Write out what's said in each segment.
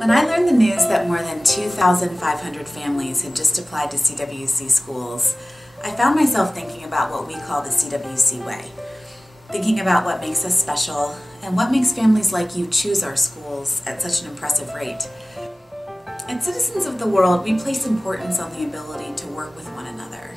When I learned the news that more than 2,500 families had just applied to CWC schools, I found myself thinking about what we call the CWC way. Thinking about what makes us special and what makes families like you choose our schools at such an impressive rate. As citizens of the world, we place importance on the ability to work with one another.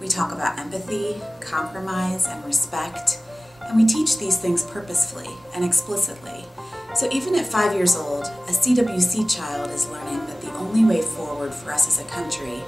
We talk about empathy, compromise, and respect, and we teach these things purposefully and explicitly. So even at five years old, a CWC child is learning that the only way forward for us as a country,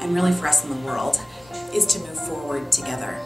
and really for us in the world, is to move forward together.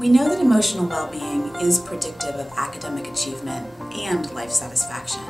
We know that emotional well-being is predictive of academic achievement and life satisfaction.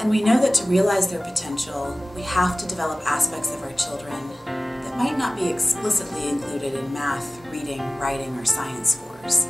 And we know that to realize their potential, we have to develop aspects of our children that might not be explicitly included in math, reading, writing, or science scores.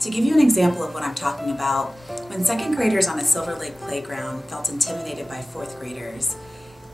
To give you an example of what I'm talking about, when second graders on a Silver Lake playground felt intimidated by fourth graders,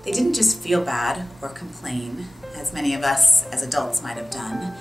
they didn't just feel bad or complain, as many of us as adults might have done.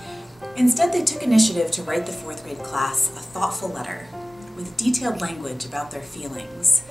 Instead, they took initiative to write the fourth grade class a thoughtful letter with detailed language about their feelings.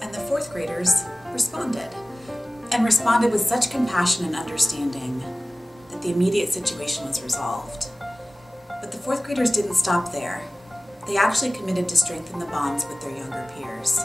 And the fourth graders responded, and responded with such compassion and understanding that the immediate situation was resolved. But the fourth graders didn't stop there. They actually committed to strengthen the bonds with their younger peers.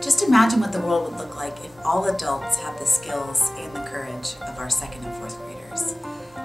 Just imagine what the world would look like if all adults had the skills and the courage of our second and fourth graders.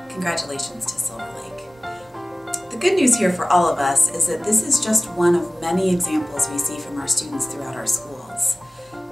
Congratulations to Silver Lake. The good news here for all of us is that this is just one of many examples we see from our students throughout our schools.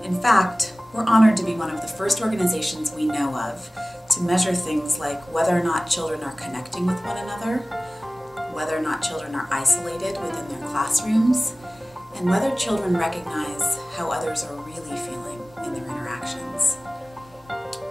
In fact, we're honored to be one of the first organizations we know of to measure things like whether or not children are connecting with one another, whether or not children are isolated within their classrooms, and whether children recognize how others are really feeling in their interactions.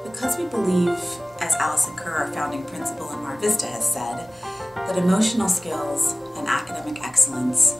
Because we believe, as Allison Kerr, our founding principal in Mar Vista has said, that emotional skills and academic excellence,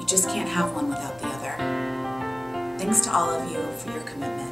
you just can't have one without the other. Thanks to all of you for your commitment